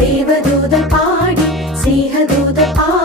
தேவதூதன் பாடி சிங்கதூதன் பாடி.